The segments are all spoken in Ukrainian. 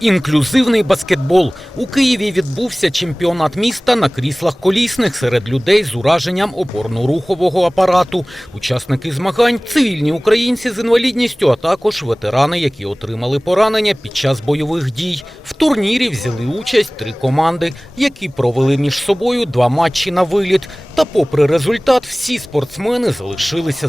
Інклюзивний баскетбол у Києві відбувся чемпіонат міста на кріслах колісних серед людей з ураженням опорно-рухового апарату. Учасники змагань цивільні українці з інвалідністю, а також ветерани, які отримали поранення під час бойових дій. В турнірі взяли участь три команди, які провели між собою два матчі на виліт. Та, попри результат, всі спортсмени залишилися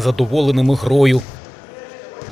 задоволеними грою.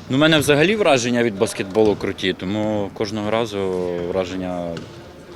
Ну, у мене взагалі враження від баскетболу круті, тому кожного разу враження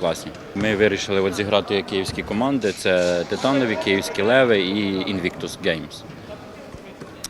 класні. Ми вирішили от зіграти київські команди: це Титанові, Київські Леви і Invictus Games.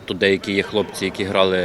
Тут деякі є хлопці, які грали,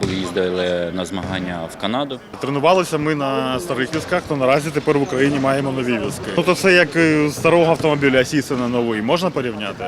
були їздили на змагання в Канаду. Тренувалися ми на старих візках, то наразі тепер в Україні маємо нові візки. Ну, то це як е, старого автомобіля сісти на новий. Можна порівняти?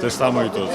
Те ж саме і тут.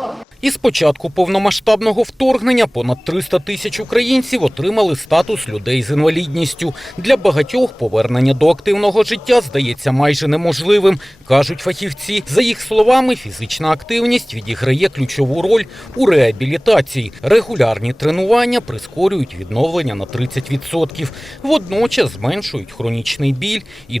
Із початку повномасштабного вторгнення понад 300 тисяч українців отримали статус людей з інвалідністю. Для багатьох повернення до активного життя здається майже неможливим, кажуть фахівці. За їх словами, фізична активність відіграє ключову роль у реабілітації. Регулярні тренування прискорюють відновлення на 30%. Водночас зменшують хронічний біль і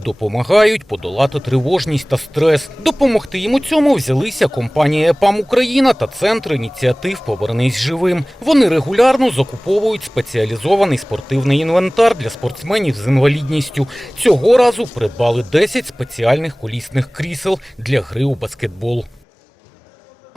допомагають подолати тривожність та стрес. Допомогти їм у цьому взялися компанія ЕПАМ Україна та центр ініціатив Повернись живим. Вони регулярно закуповують спеціалізований спортивний інвентар для спортсменів з інвалідністю. Цього разу придбали 10 спеціальних колісних крісел для гри у баскетбол.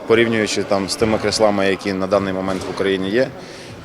порівнюючи там з тими креслами, які на даний момент в Україні є,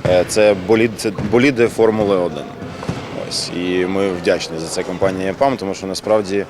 е, це болід, боліди Формули 1. Ось і ми вдячні за це компанії ПАМ, тому що насправді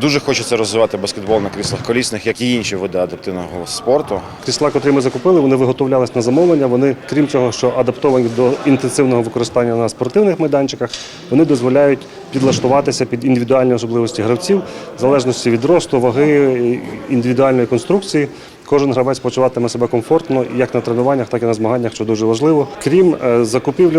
дуже хочеться розвивати баскетбол на кріслах колісних, як і інші види адаптивного спорту. Крісла, котрі ми закупили, вони виготовлялись на замовлення. Вони, крім того, що адаптовані до інтенсивного використання на спортивних майданчиках, вони дозволяють підлаштуватися під індивідуальні особливості гравців, в залежності від росту, ваги, індивідуальної конструкції. Кожен гравець почуватиме себе комфортно як на тренуваннях, так і на змаганнях, що дуже важливо. Крім е, закупівлі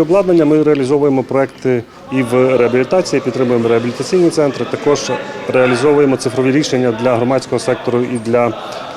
обладнання, ми реалізовуємо проекти і в реабілітації, підтримуємо реабілітаційні центри. Також реалізовуємо цифрові рішення для громадського сектору і для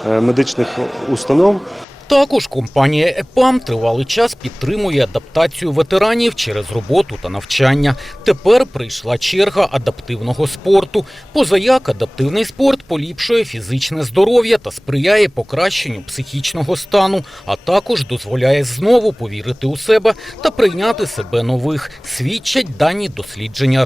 е, медичних установ. Також компанія ЕПАМ тривалий час підтримує адаптацію ветеранів через роботу та навчання. Тепер прийшла черга адаптивного спорту. Позаяк адаптивний спорт поліпшує фізичне здоров'я та сприяє покращенню психічного стану, а також дозволяє знову повірити у себе та прийняти себе нових, свідчать дані дослідження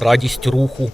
радість руху.